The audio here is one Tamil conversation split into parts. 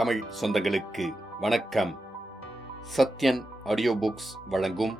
தமிழ் சொந்தங்களுக்கு வணக்கம். சத்யன் ஆடியோ புக்ஸ் வழங்கும்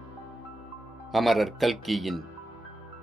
அமரர் கல்கியின்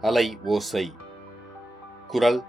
அலை ஓசை. குரல்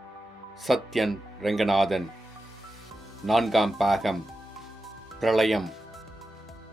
சத்யன் ரெங்கநாதன். நான்காம் பாகம். பிரளயம்.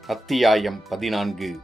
அத்தியாயம் பதினான்கு.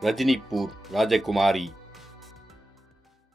ரஜினிபூர் ராஜகுமாரி.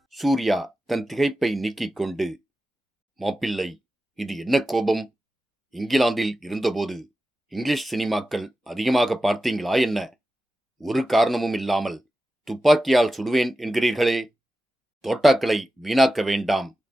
சூர்யா தன் திகைப்பை நீக்கிக் கொண்டு மாப்பிள்ளை இது என்ன கோபம்? இங்கிலாந்தில் இருந்தபோது இங்கிலீஷ் சினிமாக்கள் அதிகமாக பார்த்தீங்களா என்ன? ஒரு காரணமும் இல்லாமல் துப்பாக்கியால் சுடுவேன் என்கிறீர்களே. தோட்டாக்களை வீணாக்க வேண்டாம்.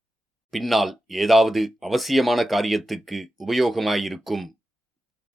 பின்னால் ஏதாவது அவசியமான காரியத்துக்கு உபயோகமாயிருக்கும்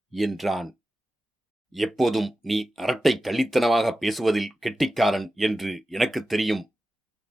என்றான். எப்போதும் நீ அரட்டை கள்ளித்தனமாக பேசுவதில் கெட்டிக்காரன் என்று எனக்குத் தெரியும்.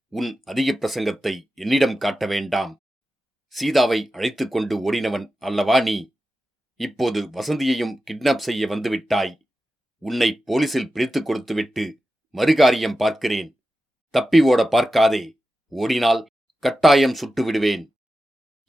உன் அதிக பிரசங்கத்தை என்னிடம் காட்ட வேண்டாம். சீதாவை அழைத்து கொண்டு ஓடினவன் அல்லவா நீ? இப்போது வசந்தியையும் கிட்னாப் செய்ய வந்துவிட்டாய். உன்னை போலீசில் பிடித்து கொடுத்துவிட்டு மறுகாரியம் பார்க்கிறேன். தப்பி ஓட பார்க்காதே. ஓடினால் கட்டாயம் சுட்டுவிடுவேன்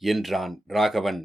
என்றான் ராகவன்.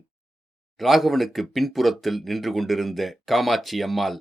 ராகவனுக்கு பின்புறத்தில் நின்று கொண்டிருந்த காமாட்சி அம்மாள்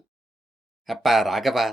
அப்பா ராகவா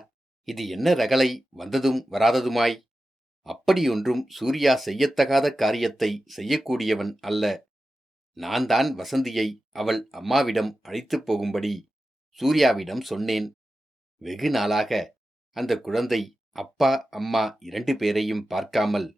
இது என்ன ரகளை வந்ததும் வராததுமாய்? அப்படியொன்றும் சூர்யா செய்யத்தகாத காரியத்தை செய்யக்கூடியவன் அல்ல. நான் தான் வசந்தியை அவள் அம்மாவிடம் அழைத்துப் போகும்படி சூர்யாவிடம் சொன்னேன். வெகு நாளாக அந்த குழந்தை அப்பா அம்மா இரண்டு பேரையும் பார்க்காமல்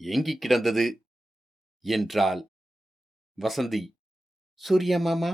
ஏங்கிக் கிடந்தது என்றாள். வசந்தி சூர்யா மாமா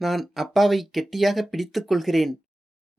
நான் அப்பாவை கெட்டியாக பிடித்துக் கொள்கிறேன்.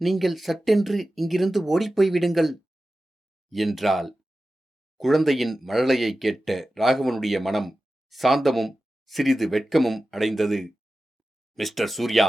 நீங்கள் சட்டென்று இங்கிருந்து ஓடிப்போய்விடுங்கள் என்றாள். குழந்தையின் மழலையை கேட்ட ராகவனுடைய மனம் சாந்தமும் சிறிது வெட்கமும் அடைந்தது. மிஸ்டர் சூர்யா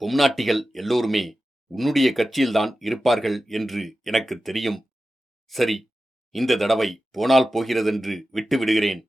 பொம்நாட்டிகள் எல்லோருமே உன்னுடைய கட்சியில்தான் இருப்பார்கள் என்று எனக்கு தெரியும். சரி இந்த தடவை போனால் போகிறதென்று விட்டு விடுகிறேன்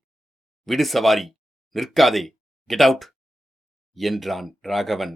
விடு சவாரி நிற்காதே. Get out! என்றான் ராகவன்.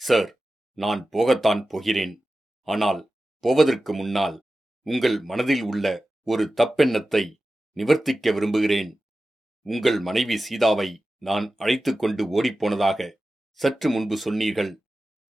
சார் நான் போகத்தான் போகிறேன். ஆனால் போவதற்கு முன்னால் உங்கள் மனதில் உள்ள ஒரு தப்பெண்ணத்தை நிவர்த்திக்க விரும்புகிறேன். உங்கள் மனைவி சீதாவை நான் அழைத்துக் கொண்டு ஓடிப்போனதாக சற்று முன்பு சொன்னீர்கள்.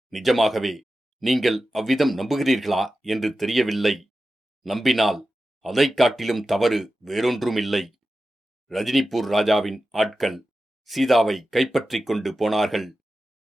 நிஜமாகவே நீங்கள் அவ்விதம் நம்புகிறீர்களா என்று தெரியவில்லை. நம்பினால் அதைக் காட்டிலும் தவறு வேறொன்றுமில்லை. ரஜினிபூர் ராஜாவின் ஆட்கள் சீதாவை கைப்பற்றிக் கொண்டு போனார்கள்.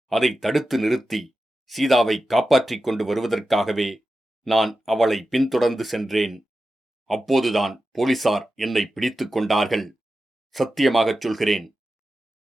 அதை தடுத்து நிறுத்தி சீதாவை காப்பாற்றிக் கொண்டு வருவதற்காகவே நான் அவளை பின்தொடர்ந்து சென்றேன். அப்போதுதான் போலீசார் என்னை பிடித்துக் கொண்டார்கள். சத்தியமாகச் சொல்கிறேன்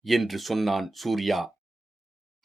என்று சொன்னான் சூர்யா.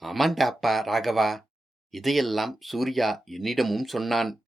ஆமாண்டா அப்பா ராகவா இதையெல்லாம் சூர்யா என்னிடமும் சொன்னான்.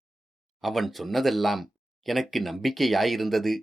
அவன் சொன்னதெல்லாம் எனக்கு நம்பிக்கையாயிருந்தது.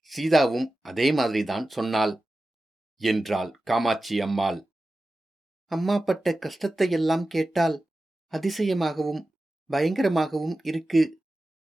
சீதாவும் அதே மாதிரிதான் சொன்னாள் என்றாள் காமாட்சி அம்மாள். அம்மா பட்ட கஷ்டத்தையெல்லாம் கேட்டால் அதிசயமாகவும் பயங்கரமாகவும் இருக்கு.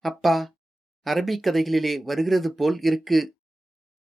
அப்பா அரபிக் கதைகளிலே வருகிறது போல் இருக்கு.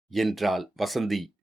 என்றாள் வசந்தி.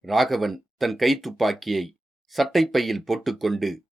ராகவன் தன் கை துப்பாக்கியை சட்டைப்பையில் போட்டுக்கொண்டு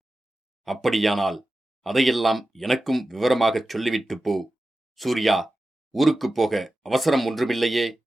அப்படியானால் அதையெல்லாம் எனக்கும் விவரமாகச் சொல்லிவிட்டு போ. சூர்யா ஊருக்குப் போக அவசரம் ஒன்றுமில்லையே?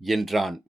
என்றான்.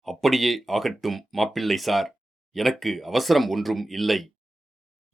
அப்படியே ஆகட்டும் மாப்பிள்ளை சார். எனக்கு அவசரம் ஒன்றும் இல்லை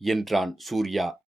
என்றான் சூர்யா.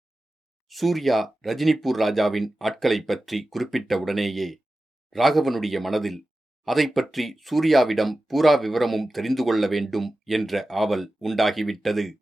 சூர்யா ரஜினிபூர் ராஜாவின் ஆட்களைப் பற்றி குறிப்பிட்ட உடனேயே ராகவனுடைய மனதில் அதைப் பற்றி சூர்யாவிடம் பூரா விவரமும் தெரிந்து கொள்ள வேண்டும் என்ற ஆவல் உண்டாகிவிட்டது.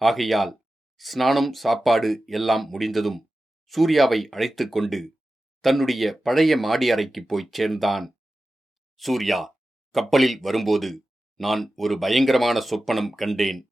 ஆகையால் ஸ்நானம் சாப்பாடு எல்லாம் முடிந்ததும் சூர்யாவை அழைத்து கொண்டு தன்னுடைய பழைய மாடி அறைக்குப் போய்ச் சேர்ந்தான். சூர்யா கப்பலில் வரும்போது நான் ஒரு பயங்கரமான சொப்பனம் கண்டேன்.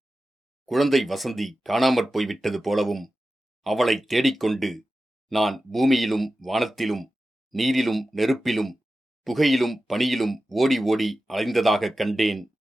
குழந்தை வசந்தி காணாமற் போய்விட்டது போலவும் அவளை தேடிக்கொண்டு நான் பூமியிலும் வானத்திலும் நீரிலும் நெருப்பிலும் புகையிலும் பனியிலும் ஓடி ஓடி அலைந்ததாகக் கண்டேன்.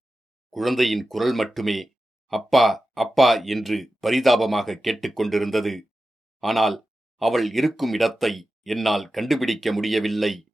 குழந்தையின் குரல் மட்டுமே அப்பா அப்பா என்று பரிதாபமாக கேட்டுக்கொண்டிருந்தது ஆனால் அவள் இருக்கும் இடத்தை என்னால் கண்டுபிடிக்க முடியவில்லை.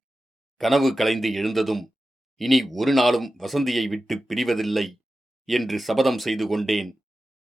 கனவு கலைந்து எழுந்ததும் இனி ஒரு நாளும் வசந்தியை விட்டு பிரிவதில்லை என்று சபதம் செய்து கொண்டேன்.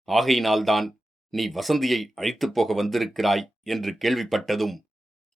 ஆகையினால்தான் நீ வசந்தியை அழைத்துப் போக வந்திருக்கிறாய் என்று கேள்விப்பட்டதும்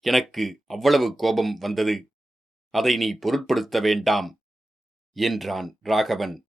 எனக்கு அவ்வளவு கோபம் வந்தது. அதை நீ பொருட்படுத்த வேண்டாம் என்றான் ராகவன்.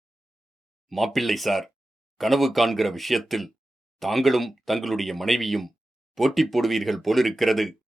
மாப்பிள்ளை சார் கனவு காண்கிற விஷயத்தில் தாங்களும் தங்களுடைய மனைவியும் போட்டி போடுவீர்கள் போலிருக்கிறது.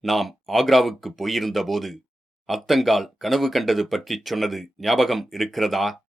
நாம் ஆக்ராவுக்கு போயிருந்தபோது அத்தங்கால் கனவு கண்டது பற்றிச் சொன்னது ஞாபகம் இருக்கிறதா?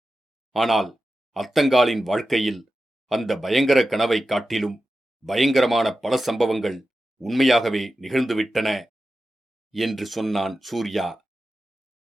ஆனால் அத்தங்காலின் வாழ்க்கையில் அந்த பயங்கர கனவை காட்டிலும் பயங்கரமான பல சம்பவங்கள் உண்மையாகவே நிகழ்ந்துவிட்டன என்று சொன்னான் சூர்யா.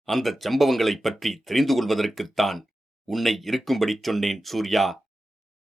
அந்தச் சம்பவங்களைப் பற்றி தெரிந்து கொள்வதற்குத்தான் உன்னை இருக்கும்படி சொன்னேன் சூர்யா.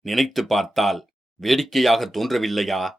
நினைத்து பார்த்தால் வேடிக்கையாக தோன்றவில்லையா?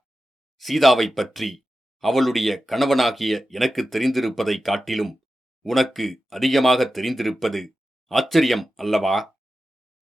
சீதாவைப் பற்றி அவளுடைய கணவனாகிய எனக்கு தெரிந்திருப்பதைக் காட்டிலும் உனக்கு அதிகமாக தெரிந்திருப்பது ஆச்சரியம் அல்லவா?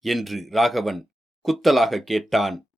என்று ராகவன் குத்தலாக கேட்டான்.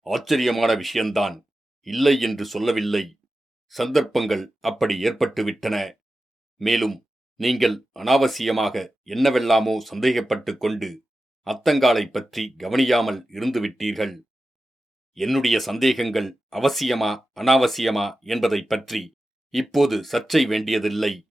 ஆச்சரியமான விஷயந்தான். இல்லை என்று சொல்லவில்லை. சந்தர்ப்பங்கள் அப்படி ஏற்பட்டுவிட்டன. மேலும் நீங்கள் அனாவசியமாக என்னவெல்லாமோ சந்தேகப்பட்டு கொண்டு அத்தங்காலைப் பற்றி கவனியாமல் இருந்துவிட்டீர்கள். என்னுடைய சந்தேகங்கள் அவசியமா அனாவசியமா என்பதைப் பற்றி இப்போது சர்ச்சை வேண்டியதில்லை.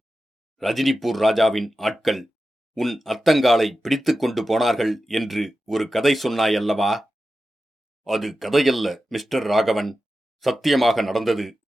ரஜினிபூர் ராஜாவின் ஆட்கள் உன் அத்தங்காலை பிடித்து கொண்டு போனார்கள் என்று ஒரு கதை சொன்னாயல்லவா அது கதையல்ல மிஸ்டர் ராகவன். சத்தியமாக நடந்தது.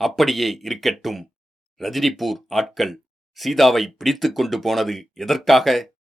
அப்படியே இருக்கட்டும். ரஜினிபூர் ஆட்கள் சீதாவை பிடித்து கொண்டு போனது எதற்காக?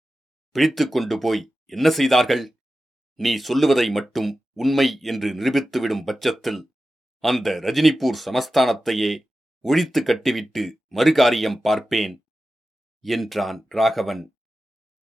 பிடித்து கொண்டு போய் என்ன செய்தார்கள்? நீ சொல்லுவதை மட்டும் உண்மை என்று நிரூபித்துவிடும் பட்சத்தில் அந்த ரஜினிபூர் சமஸ்தானத்தையே ஒழித்து கட்டிவிட்டு மறுகாரியம் பார்ப்பேன் என்றான் ராகவன்.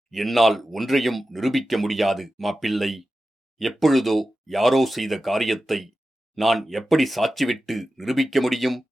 என்னால் ஒன்றையும் நிரூபிக்க முடியாது மாப்பிள்ளை. எப்பொழுதோ யாரோ செய்த காரியத்தை நான் எப்படி சாட்சிவிட்டு நிரூபிக்க முடியும்?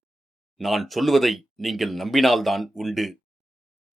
நான் சொல்லுவதை நீங்கள் நம்பினால்தான் உண்டு.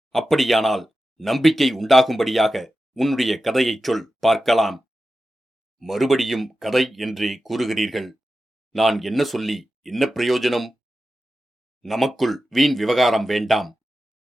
அப்படியானால் நம்பிக்கை உண்டாகும்படியாக உன்னுடைய கதையைச் சொல் பார்க்கலாம். மறுபடியும் கதை என்றே கூறுகிறீர்கள். நான் என்ன சொல்லி என்ன பிரயோஜனம்? நமக்குள் வீண் விவகாரம் வேண்டாம்.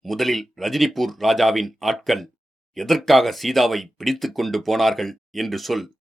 முதலில் ரஜினிபூர் ராஜாவின் ஆட்கள் எதற்காக சீதாவை பிடித்து கொண்டு போனார்கள் என்று சொல்.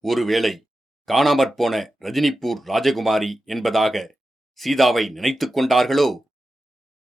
ஒருவேளை காணாமற் போன ரஜினிபூர் ராஜகுமாரி என்பதாக சீதாவை நினைத்து கொண்டார்களோ?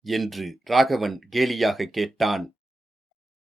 என்று ராகவன் கேலியாக கேட்டான்.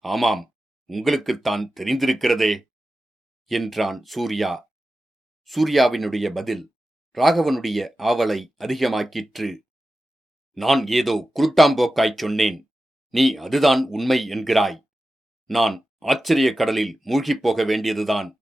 ஆமாம் உங்களுக்குத்தான் தெரிந்திருக்கிறதே என்றான் சூர்யா. சூர்யாவினுடைய பதில் ராகவனுடைய ஆவலை அதிகமாக்கிற்று. நான் ஏதோ குருட்டாம்போக்காய்ச் சொன்னேன் நீ அதுதான் உண்மை என்கிறாய். நான் ஆச்சரியக் கடலில் மூழ்கிப் போக வேண்டியதுதான்.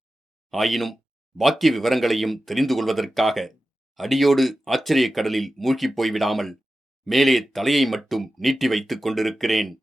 ஆயினும் பாக்கிய விவரங்களையும் தெரிந்து கொள்வதற்காக அடியோடு ஆச்சரியக் கடலில் மூழ்கிப் போய்விடாமல் மேலே தலையை மட்டும் நீட்டி வைத்துக் கொண்டிருக்கிறேன்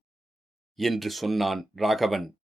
என்று சொன்னான் ராகவன்.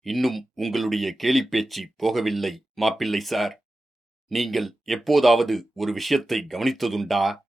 இன்னும் உங்களுடைய கேலிப்பேச்சு போகவில்லை மாப்பிள்ளை சார். நீங்கள் எப்போதாவது ஒரு விஷயத்தை கவனித்ததுண்டா?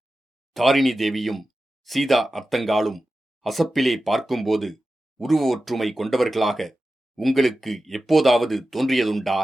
தாரிணி தேவியும் சீதா அர்த்தங்காலும் அசப்பிலே பார்க்கும்போது உருவ ஒற்றுமை கொண்டவர்களாக உங்களுக்கு எப்போதாவது தோன்றியதுண்டா?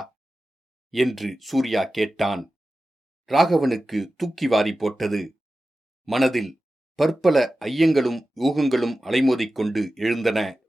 என்று சூர்யா கேட்டான். ராகவனுக்கு தூக்கி வாரி போட்டது. மனதில் பற்பல ஐயங்களும் யூகங்களும் அலைமோதிக்கொண்டு எழுந்தன.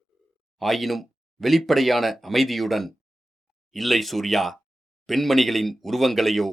ஆயினும் வெளிப்படையான அமைதியுடன் இல்லை சூர்யா பெண்மணிகளின் உருவங்களையோ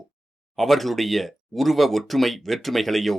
அவர்களுடைய உருவ ஒற்றுமை வேற்றுமைகளையோ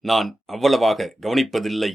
நான் அவ்வளவாக கவனிப்பதில்லை.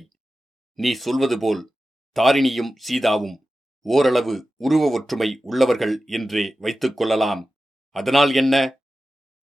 நீ சொல்வது போல் தாரிணியும் சீதாவும் ஓரளவு உருவ ஒற்றுமை உள்ளவர்கள் என்றே வைத்துக் கொள்ளலாம். அதனால் என்ன?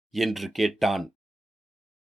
என்று கேட்டான்.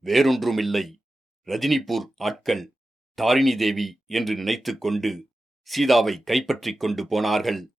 வேறொன்றுமில்லை. ரஜினிபூர் ஆட்கள் தாரிணி தேவி என்று நினைத்துக் கொண்டு சீதாவை கைப்பற்றிக் கொண்டு போனார்கள்.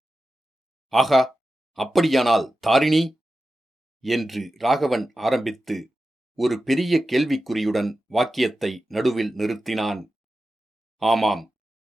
ஆகா அப்படியானால் தாரிணி? என்று ராகவன் ஆரம்பித்து ஒரு பெரிய கேள்விக்குறியுடன் வாக்கியத்தை நடுவில் நிறுத்தினான். ஆமாம்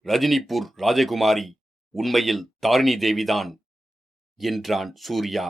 ரஜினிபூர் ராஜகுமாரி உண்மையில் தாரிணி தேவிதான் என்றான் சூர்யா.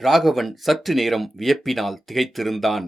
ராகவன் சற்று நேரம் வியப்பினால் திகைத்திருந்தான்.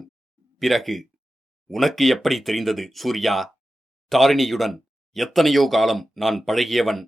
பிறகு உனக்கு எப்படி தெரிந்தது சூர்யா? தாரிணியுடன் எத்தனையோ காலம் நான் பழகியவன்.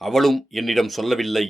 அவளும் என்னிடம் சொல்லவில்லை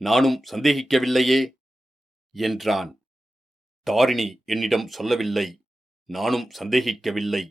நானும் சந்தேகிக்கவில்லையே என்றான். தாரிணி என்னிடம் சொல்லவில்லை நானும் சந்தேகிக்கவில்லை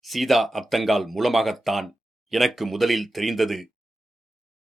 சீதா அத்தங்கால் மூலமாகத்தான் எனக்கு முதலில் தெரிந்தது.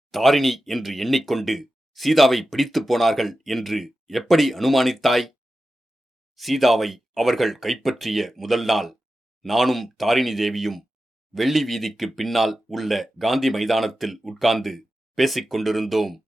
தாரிணி என்று எண்ணிக்கொண்டு சீதாவை பிடித்துப் போனார்கள் என்று எப்படி அனுமானித்தாய்? சீதாவை அவர்கள் கைப்பற்றிய முதல் நாள் நானும் தாரிணி தேவியும் வெள்ளி வீதிக்கு பின்னால் உள்ள காந்தி மைதானத்தில் உட்கார்ந்து பேசிக் கொண்டிருந்தோம்.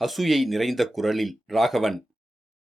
அசூயை நிறைந்த குரலில் ராகவன்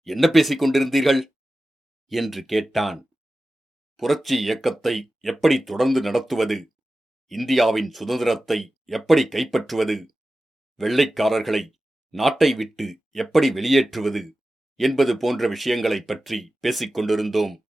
என்ன பேசிக் கொண்டிருந்தீர்கள்? என்று கேட்டான். புரட்சி இயக்கத்தை எப்படி தொடர்ந்து நடத்துவது? இந்தியாவின் சுதந்திரத்தை எப்படி கைப்பற்றுவது? வெள்ளைக்காரர்களை நாட்டை விட்டு எப்படி வெளியேற்றுவது? என்பது போன்ற விஷயங்களைப் பற்றி பேசிக் கொண்டிருந்தோம்.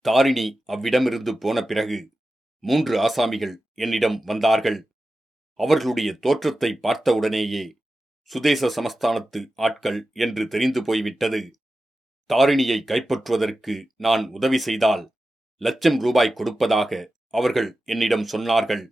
தாரிணி அவ்விடமிருந்து போன பிறகு மூன்று ஆசாமிகள் என்னிடம் வந்தார்கள். அவர்களுடைய தோற்றத்தை பார்த்தவுடனேயே சுதேச சமஸ்தானத்து ஆட்கள் என்று தெரிந்து போய்விட்டது. தாரிணியை கைப்பற்றுவதற்கு நான் உதவி செய்தால் லட்சம் ரூபாய் கொடுப்பதாக அவர்கள் என்னிடம் சொன்னார்கள்.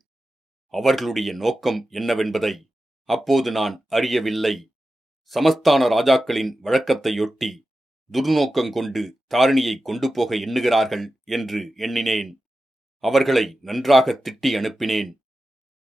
அவர்களுடைய நோக்கம் என்னவென்பதை அப்போது நான் அறியவில்லை. சமஸ்தான ராஜாக்களின் வழக்கத்தையொட்டி துர்நோக்கம் கொண்டு தாரிணியை கொண்டு போக எண்ணுகிறார்கள் என்று எண்ணினேன். அவர்களை நன்றாக திட்டி அனுப்பினேன்.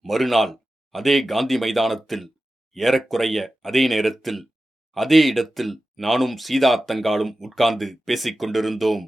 மறுநாள் அதே காந்தி மைதானத்தில் ஏறக்குறைய அதே நேரத்தில் அதே இடத்தில் நானும் சீதா தங்காலும் உட்கார்ந்து பேசிக் கொண்டிருந்தோம்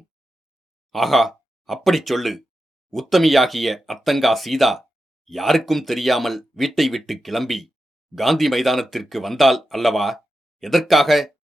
ஆகா! அப்படிச் சொல்லு. உத்தமியாகிய அத்தங்கா சீதா யாருக்கும் தெரியாமல் வீட்டை விட்டு கிளம்பி காந்தி மைதானத்திற்கு வந்தால் அல்லவா? எதற்காக?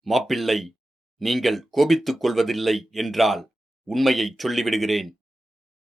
மாப்பிள்ளை நீங்கள் கோபித்துக் கொள்வதில்லை என்றால் உண்மையைச் சொல்லிவிடுகிறேன்.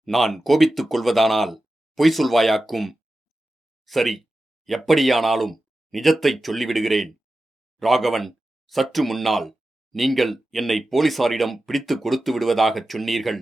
நான் கோபித்துக் கொள்வதானால் பொய் சொல்வாயாக்கும்? சரி எப்படியானாலும் நிஜத்தைச் சொல்லிவிடுகிறேன். ராகவன் சற்று முன்னால் நீங்கள் என்னை போலீசாரிடம் பிடித்து கொடுத்து விடுவதாகச் சொன்னீர்கள்.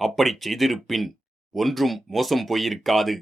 அப்படிச் செய்திருப்பின் ஒன்றும் மோசம் போயிருக்காது.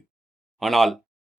ஆனால்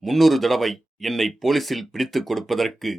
முன்னொரு தடவை என்னை போலீசில் பிடித்துக் கொடுப்பதற்கு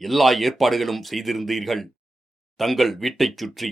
எல்லா ஏற்பாடுகளும் செய்திருந்தீர்கள். தங்கள் வீட்டைச் சுற்றி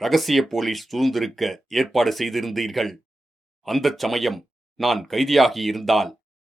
ரகசிய போலீஸ் சூழ்ந்திருக்க ஏற்பாடு செய்திருந்தீர்கள். அந்தச் சமயம் நான் கைதியாகியிருந்தால்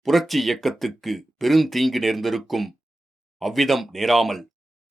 புரட்சி இயக்கத்துக்கு பெருந்தீங்கு நேர்ந்திருக்கும். அவ்விதம் நேராமல்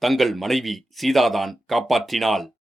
தங்கள் மனைவி சீதாதான் காப்பாற்றினாள்.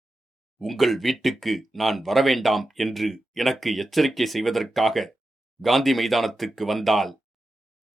உங்கள் வீட்டுக்கு நான் வரவேண்டாம் என்று எனக்கு எச்சரிக்கை செய்வதற்காக காந்தி மைதானத்துக்கு வந்தால்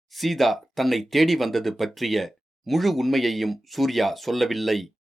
சீதா தன்னை தேடி வந்தது பற்றிய முழு உண்மையையும் சூர்யா சொல்லவில்லை.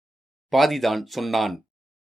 பாதிதான் சொன்னான்.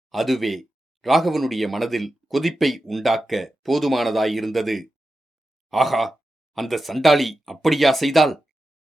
அதுவே ராகவனுடைய மனதில் கொதிப்பை உண்டாக்க போதுமானதாயிருந்தது. ஆகா அந்த சண்டாளி அப்படியா செய்தால்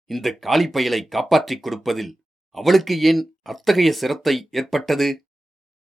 இந்த காளிப்பயலை காப்பாற்றிக் கொடுப்பதில் அவளுக்கு ஏன் அத்தகைய சிரத்தை ஏற்பட்டது?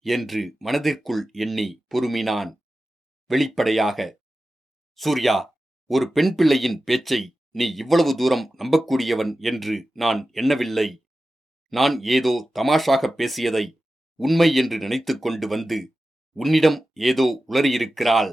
என்று மனதிற்குள் எண்ணி பொறுமினான். வெளிப்படையாக சூர்யா ஒரு பெண் பிள்ளையின் பேச்சை நீ இவ்வளவு தூரம் நம்பக்கூடியவன் என்று நான் எண்ணவில்லை. நான் ஏதோ தமாஷாக பேசியதை உண்மை என்று நினைத்து கொண்டு வந்து உன்னிடம் ஏதோ உளறியிருக்கிறாள்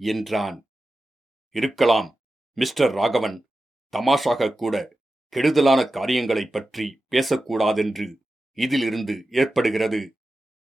என்றான். இருக்கலாம் மிஸ்டர் ராகவன். தமாஷாக கூட கெடுதலான காரியங்களைப் பற்றி பேசக்கூடாதென்று இதிலிருந்து ஏற்படுகிறது.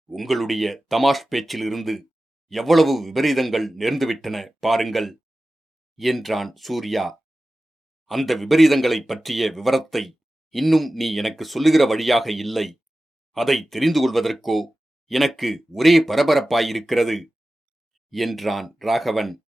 உங்களுடைய தமாஷ் பேச்சிலிருந்து எவ்வளவு விபரீதங்கள் நேர்ந்துவிட்டன பாருங்கள் என்றான் சூர்யா. அந்த விபரீதங்களைப் பற்றிய விவரத்தை இன்னும் நீ எனக்கு சொல்லுகிற வழியாக இல்லை. அதை தெரிந்து கொள்வதற்கோ எனக்கு ஒரே பரபரப்பாயிருக்கிறது என்றான் ராகவன்.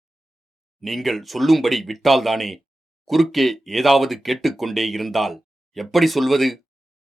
நீங்கள் சொல்லும்படி விட்டால்தானே குறுக்கே ஏதாவது கேட்டுக்கொண்டே இருந்தால் எப்படி சொல்வது?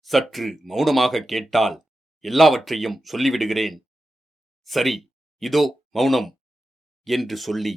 சற்று மௌனமாக கேட்டால் எல்லாவற்றையும் சொல்லிவிடுகிறேன். சரி இதோ மௌனம் என்று சொல்லி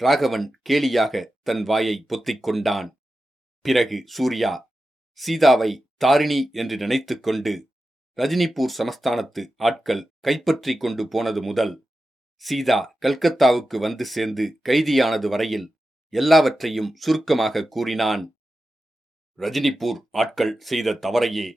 ராகவன் கேலியாக தன் வாயை பொத்திக் கொண்டான். பிறகு சூர்யா சீதாவை தாரிணி என்று நினைத்துக்கொண்டு ரஜினிபூர் சமஸ்தானத்து ஆட்கள் கைப்பற்றிக் கொண்டு போனது முதல் சீதா கல்கத்தாவுக்கு வந்து சேர்ந்து கைதியானது வரையில் எல்லாவற்றையும் சுருக்கமாக கூறினான். ரஜினிபூர் ஆட்கள் செய்த தவறையே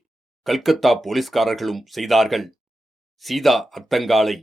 கல்கத்தா போலீஸ்காரர்களும் செய்தார்கள். சீதா அத்தங்காலை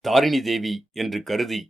தாரிணி தேவி என்று கருதி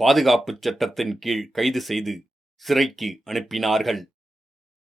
பாதுகாப்புச் சட்டத்தின் கீழ் கைது செய்து சிறைக்கு அனுப்பினார்கள்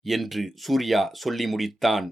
என்று சூர்யா சொல்லி முடித்தான்.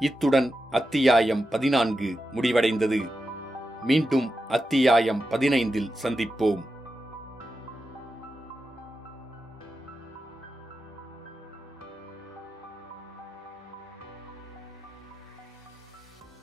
இத்துடன் அத்தியாயம் பதினான்கு முடிவடைந்தது. மீண்டும் அத்தியாயம் பதினைந்தில் சந்திப்போம்.